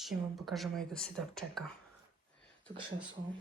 Dzisiaj wam pokażę mojego setupczeka. To krzesło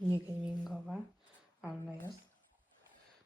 nie gamingowe, ale jest.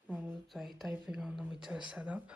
Mamy tutaj, tak wygląda mój cały setup.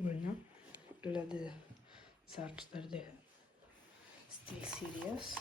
Ogólnie. LEDy za 4D. Steel Series.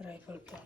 Rifle 5.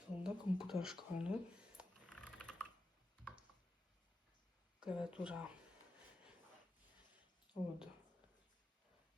Wygląda komputer szkolny. Klawiatura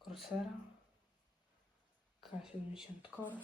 Corsera K70 Core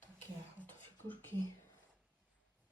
takie oto figurki.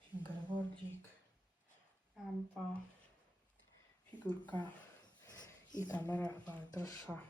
Fingerboardzik lampa. Figurka. I kamera chyba najdroższa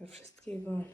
ze wszystkiego.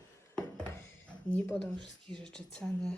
Nie podam wszystkich rzeczy ceny.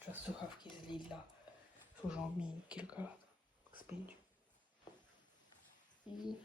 Czas słuchawki z Lidla służą mi kilka lat. Z pięć i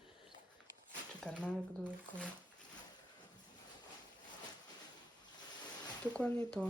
czy karmelek dodatkowo. Dokładnie to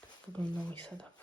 tak wygląda mój setup.